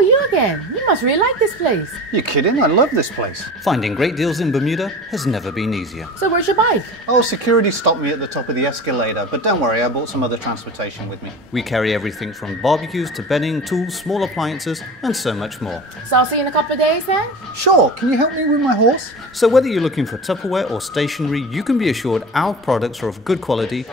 Oh, you again. You must really like this place. You're kidding? I love this place. Finding great deals in Bermuda has never been easier. So where's your bike? Oh, security stopped me at the top of the escalator, but don't worry, I brought some other transportation with me. We carry everything from barbecues to bedding, tools, small appliances, and so much more. So I'll see you in a couple of days then? Sure, can you help me with my horse? So whether you're looking for Tupperware or stationery, you can be assured our products are of good quality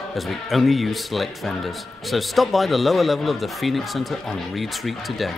as we only use select vendors. So stop by the lower level of the Phoenix Center on Reid Street today.